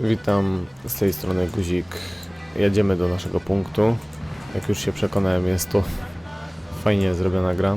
Witam z tej strony Guzik. Jedziemy do naszego punktu. Jak już się przekonałem, jest to fajnie zrobiona gra.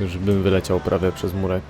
Już bym wyleciał prawie przez murek.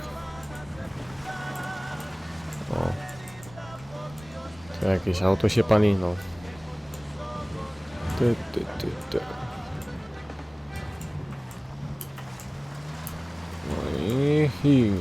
O. To jakieś auto się pali, no. Ty, ty, ty, ty. No i, i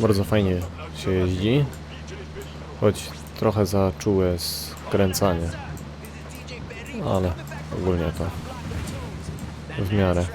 bardzo fajnie się jeździ. Choć trochę za czułe skręcanie. Ale ogólnie to w miarę.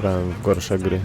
Grałem w gorsze gry.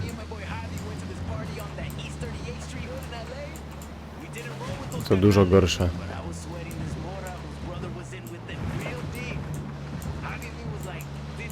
To dużo gorsze.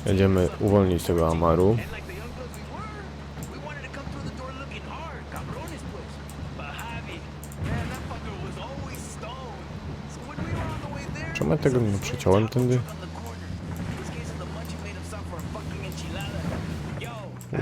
Jedziemy uwolnić tego Amaru. Ja tego nie przeciąłem tędy?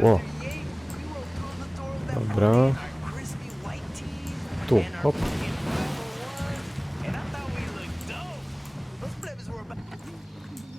Ło. Dobra. Tu, hop.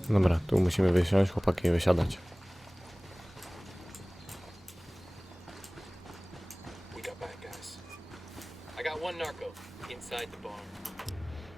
Dobra, tu musimy wysiąść, chłopaki wysiadać.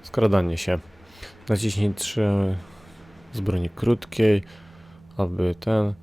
Skradanie się. Naciśnij 3 z broni krótkiej, aby ten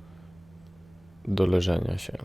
do leżenia się.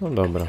No dobra,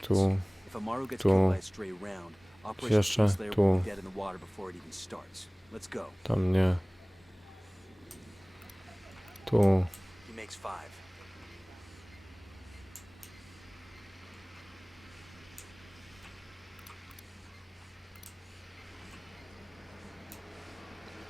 tu, tu, Operation jeszcze tu. will be dead in the water before it even starts. Let's go. tam nie. Tu,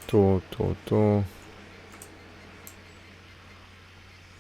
tu, tu, tu.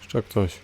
Jeszcze ktoś.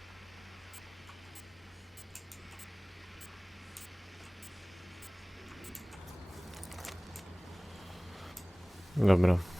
Dobra.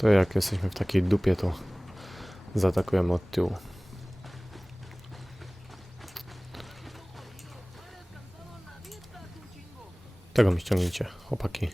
To jak jesteśmy w takiej dupie, to zaatakujemy od tyłu. Tego mi ściągnijcie, chłopaki.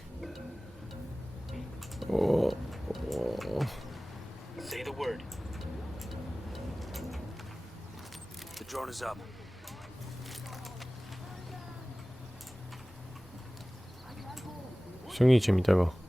O, Say the word. The drone is up. ściągnijcie mi tego.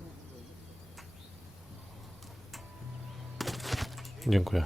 Dziękuję.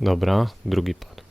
Dobra, drugi padł.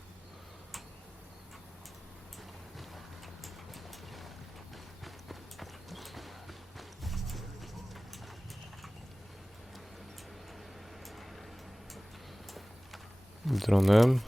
Dronem.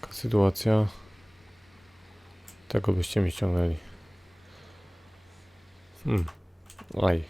Taka sytuacja. Tego byście mi ściągnęli. Hmm. Ай.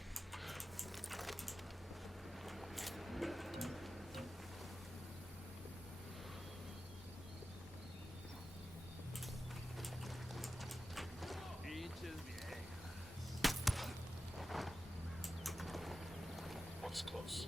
Close?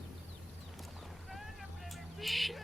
Shit.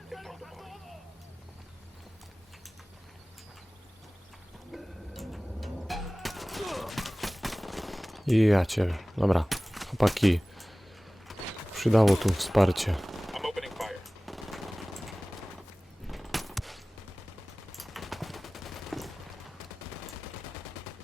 I ja cię. Dobra. Chłopaki. Przydało tu wsparcie.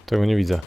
Tego nie widzę.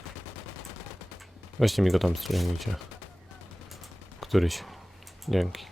Weźcie mi go tam ściągnijcie. Któryś. Dzięki.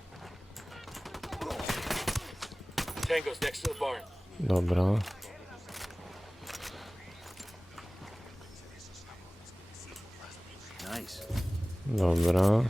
Dobra. Dobra.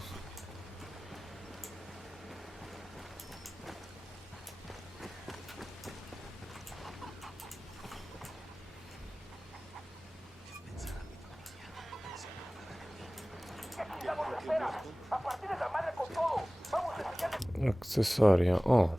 Akcesoria. O!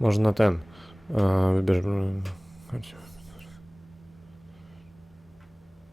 Można ten. E, wybierz.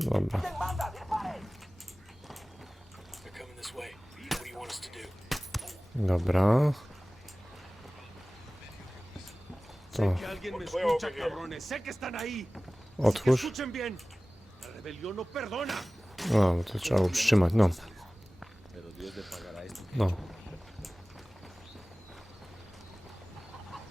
Dobra. They're coming this way. What do you want us to do? Dobra. To Que alguien me escucha, cabrones. Sé que están ahí. Que otwórz. no to trzeba było przytrzymać. No. No.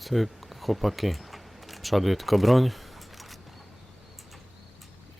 Cyk, chłopaki. Przoduję tylko broń.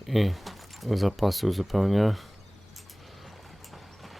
I zapasy uzupełnię.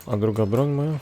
A druga broń moja?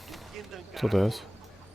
Co to jest?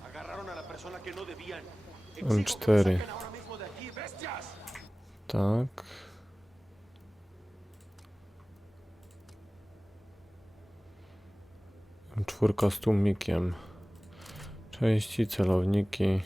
Agarraron a la persona que no debían. M4. ahora mismo de aquí, bestias. Tak. Czwórka z tłumikiem. Części, celowniki.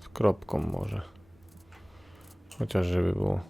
Z kropką może. Chociaż żeby było.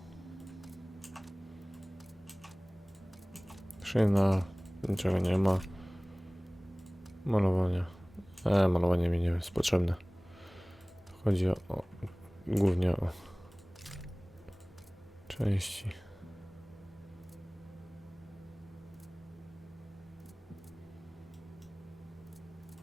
Szyna. Niczego nie ma. Malowanie. E, malowanie mi nie jest potrzebne. Chodzi o, o głównie o części.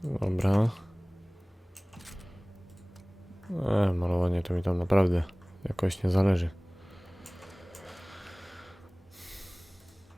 Dobra. E, malowanie to mi tam naprawdę jakoś nie zależy.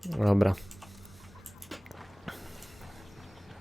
Dobra.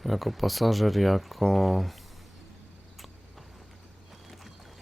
Jako pasażer, jako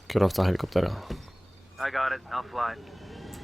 kierowca helikoptera. I got it. I'll fly.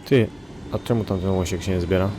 Ty, a czemu tam ten łosiek się nie zbiera?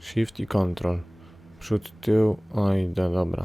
Shift i control. Przód, tył, a idę, dobra.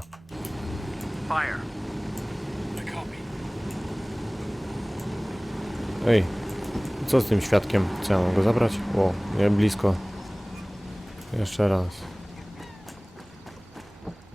Fire. I copy. Ej, co z tym świadkiem? Co ja mam go zabrać? O, nie blisko. Jeszcze raz.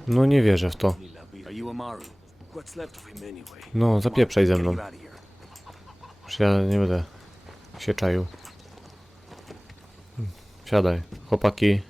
No nie wierzę w to. No, zapieprzaj ze mną. Przecież ja nie będę się czaił. Siadaj, chłopaki.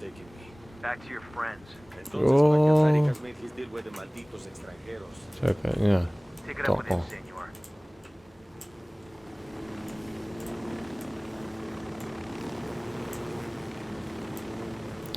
Taking me? Back to your friends. Entonces, Oh. ¿para qué America's made his deal with the malditos extranjeros? Czekaj, nie. Take it To- up with him, o. senor.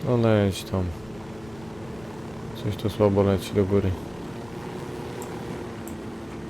No leć tam. Coś tu słabo leci do góry.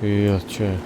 I ja cię.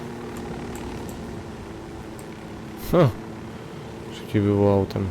Ha! Szybciej było autem.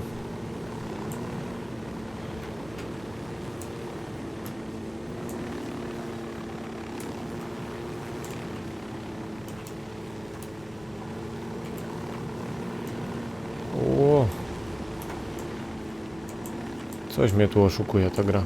Coś mnie tu oszukuje ta gra.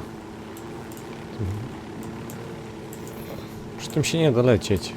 Przy tym się nie da lecieć.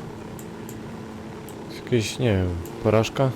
Jakieś, nie wiem, porażka?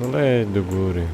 No leć do góry.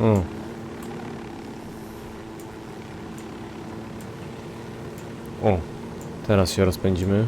O. O, teraz się rozpędzimy.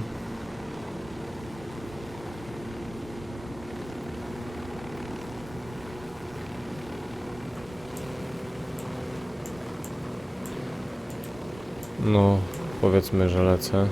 No, powiedzmy, że lecę.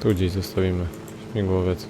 Tu gdzieś zostawimy śmigłowiec.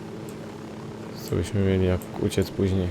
Co byśmy mieli jak uciec później.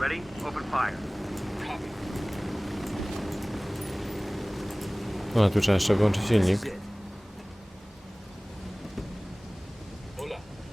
Ready? Open fire. No, tu trzeba jeszcze włączyć silnik.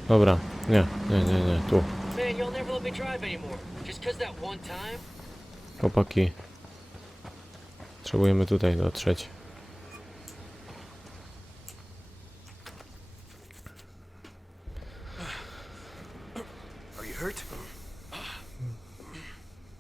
Dobra, nie, nie, nie, nie, tu. Chłopaki. Potrzebujemy tutaj dotrzeć.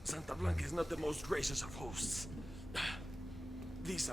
Santa Blanca is not the most gracious of hosts. These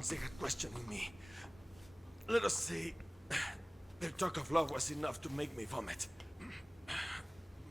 demons they had questioning me. Let us say their talk of love was enough to make me vomit.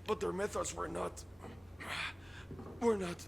But their methods were not. were not.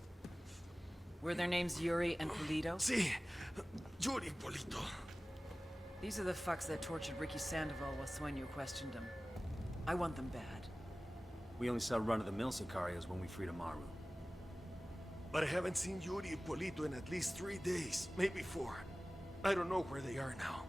Were their names Yuri and Polito? See, Yuri Polito. These are the fucks that tortured Ricky Sandoval while Sueño questioned him. I want them bad. We only saw run-of-the-mill Sicarios when we freed Amaru. But I haven't seen Yuri and Polito in at least three days, maybe four. I don't know where they are now.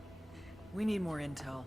We need more intel.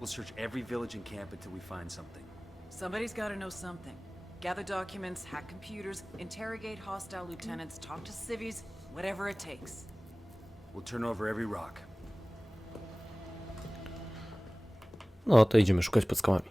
We'll search every village and camp until we find something. Somebody's gotta know something. Gather documents, hack computers, interrogate hostile lieutenants, talk to civvies, whatever it takes. We'll turn over every rock. No to idziemy szukać pod skałami.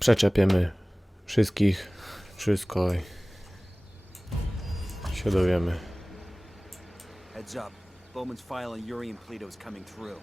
Przeczepiemy wszystkich, wszystko i się dowiemy. Heads up. Bowman's file on Yuri and Polito is coming through.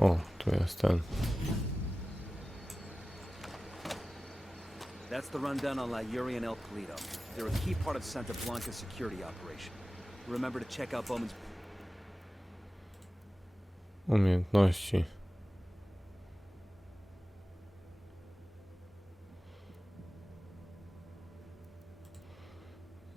O, tu jest ten. That's the rundown on La Yuri and El Polito. They're a key part of Santa Blanca's security operation. Remember to check out Bowman's... Umiejętności.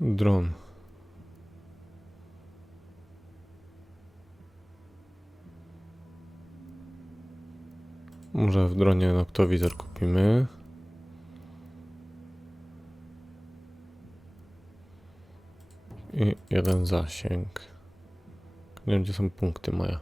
Dron. Może w dronie noktowizor kupimy. I jeden zasięg. Nie wiem gdzie są punkty moje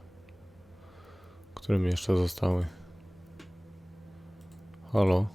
które mi jeszcze zostały. Halo?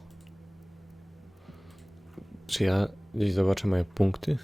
Czy ja gdzieś zobaczę moje punkty?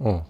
O.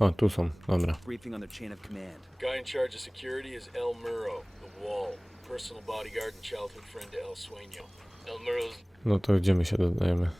O, tu są, dobra. Briefing on their chain of command. Guy in charge of security is El Muro, the Wall, personal bodyguard and childhood friend to El Sueño. El Muro's No to gdzie my się dodajemy?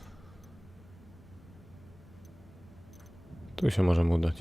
Tu się możemy udać.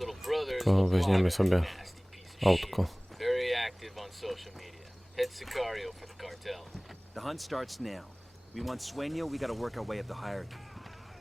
little brother is To weźmiemy sobie nasty piece of autko. shit. Very active on social media. Head Sicario for the cartel. The hunt starts now. We want Sueño, we gotta work our way up the hierarchy.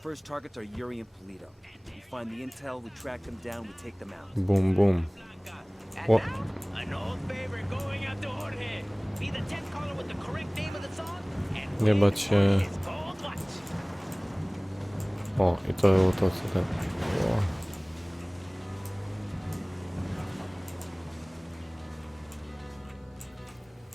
First targets are Yuri and Polito. We find the intel, we track them down, we take them out. Bum, bum. O, An old favorite going out to Jorge. Be the tenth caller with the correct name of the song, and nie bać się. it's called what? O, i to było to, co ten. O.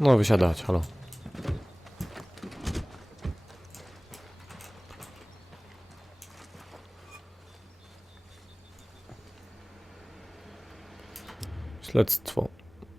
No, wysiadać, halo. Śledztwo.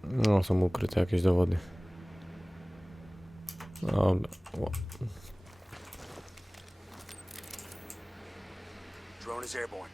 No, są ukryte jakieś dowody. Dobra. Drone is airborne.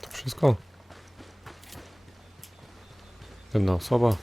To wszystko? Jedna osoba.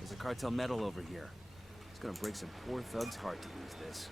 There's a cartel medal over here. It's gonna break some poor thug's heart to lose this.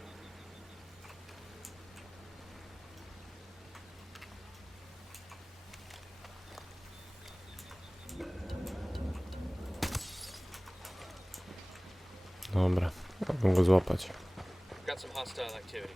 Mogę złapać. Got some hostile activity.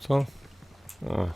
Co? A,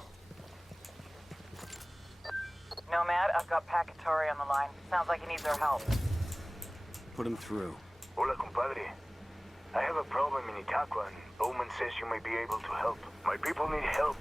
Nomad, I've got Pakatari on the line. Sounds like he needs our help. Put him through. Hola, compadre. I have a problem in Itaqua, and Bowman says you may be able to help. My people need help.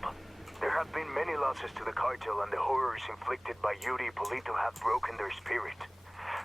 There have been many losses to the cartel, and the horrors inflicted by Yuri Polito have broken their spirit.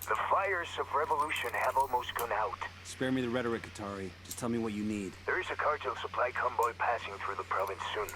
The fires of revolution have almost gone out. Spare me the rhetoric, Atari. Just tell me what you need. There is a cartel supply convoy passing through the province soon.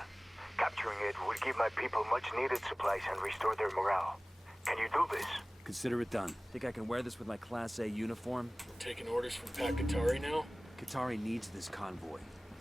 Capturing it would give my people much needed supplies and restore their morale. Can you do this? Consider it done. Think I can wear this with my Class A uniform? Taking orders from Pat Katari now? Katari needs this convoy.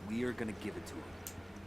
We are gonna give it to him.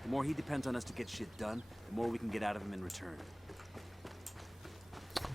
The more he depends on us to get shit done, the more we can get out of him in return.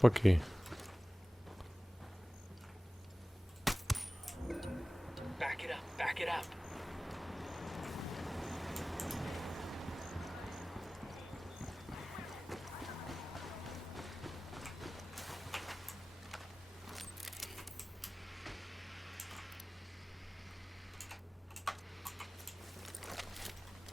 Chłopaki. Back it up, back it up.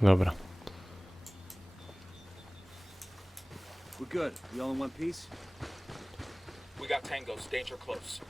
Dobra. We're good. We all in one piece? We got tangos, danger close.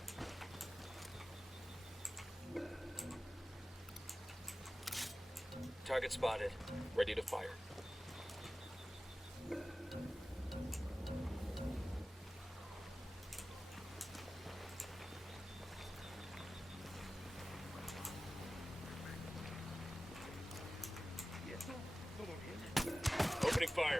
Target spotted. Ready to fire.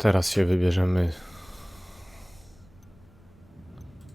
Teraz się wybierzemy.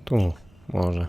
Tu, może.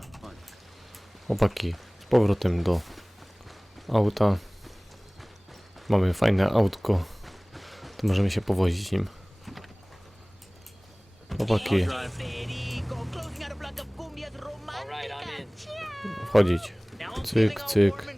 Chłopaki, z powrotem do auta. Mamy fajne autko. To możemy się powozić nim. Chłopaki, wchodzić. Cyk, cyk.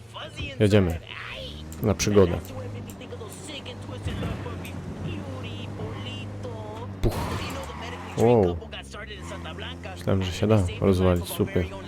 Jedziemy. Na przygodę.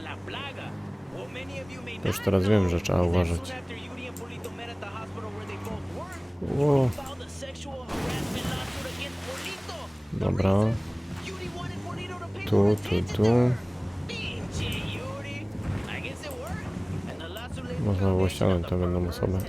La Plaga. What many of you may To już teraz wiem, że trzeba uważać. The Dobra. Tu, tu, tu. Można było ściągnąć tę jedną osobę.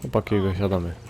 Chłopaki, dosiadamy.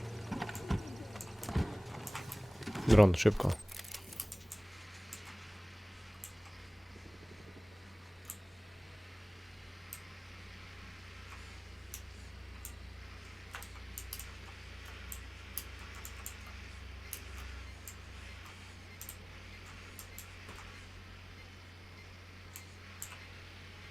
Dron, szybko.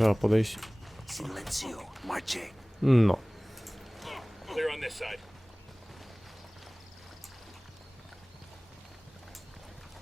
Trzeba podejść. No.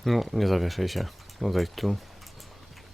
No, nie zawieszaj się. No zejdź tu.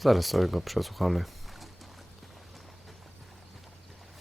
Zaraz sobie go przesłuchamy.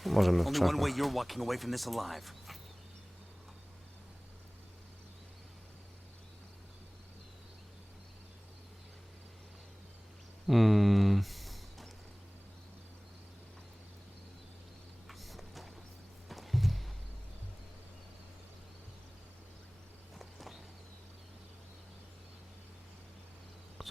Możemy w krzakach. way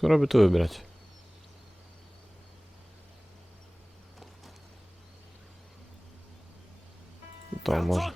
Które by tu wybrać? To może.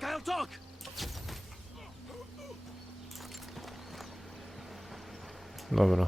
Dobra.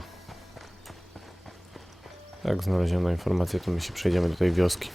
Jak znaleziono informację, to my się przejdziemy do tej wioski.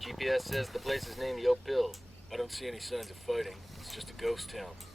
GPS says the place is named Yo Pill. I don't see any signs of fighting. It's just a ghost town.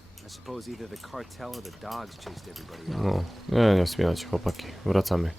No, nie, nie wspinać chłopaki. Wracamy.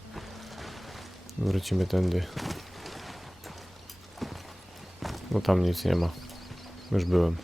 Wrócimy tędy. Bo tam nic nie ma. Już byłem.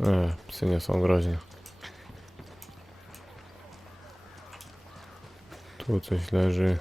E, psy nie są groźne. Tu coś leży.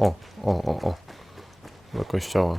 O, o, o, o. Do kościoła.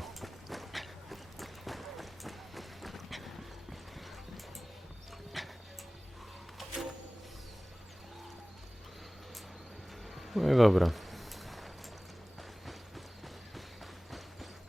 No i dobra.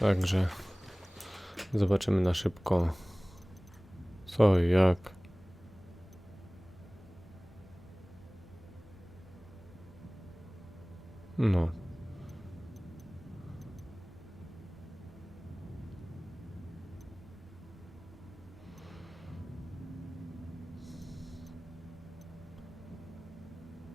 Także zobaczymy na szybko co i jak. No.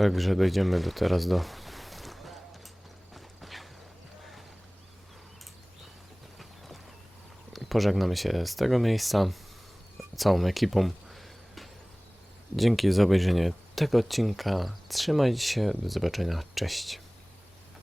Także dojdziemy do teraz do pożegnamy się z tego miejsca całą ekipą. Dzięki za obejrzenie tego odcinka. Trzymajcie się, do zobaczenia. Cześć.